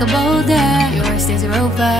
a boulder. Your worst days are over.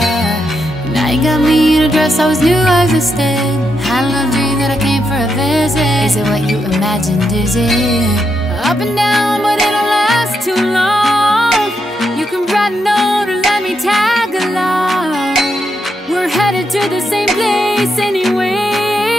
Now you got me in a dress I always knew I existed. Had a little dream that I came for a visit. Is it what you imagined? Is it up and down, but it don't last too long? You can write a note or let me tag along. We're headed to the same place anyway.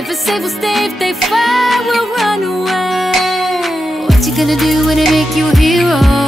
If it's safe, we'll stay. If they fight, we'll run away. What you gonna do when they make you a hero?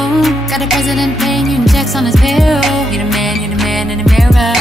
Got a president paying you checks on his payroll. You're the man, you're the man in the mirror.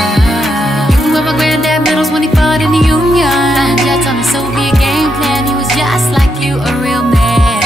You can wear my granddad medals when he fought in the Union. Flying jets on the Soviet game plan. He was just like you, a real man.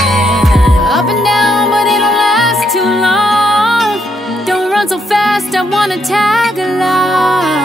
Up and down, but it don't last too long. Don't run so fast, I wanna tag along.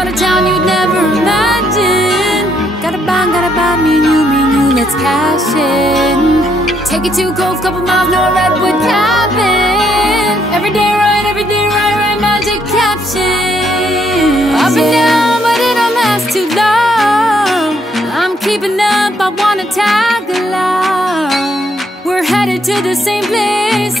Let's cash in. Take it to a couple miles, no redwood cabin. Every day right, every day right, right, magic caption. Up and down, but it don't last too long. I'm keeping up, I wanna tag along. We're headed to the same place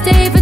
stay for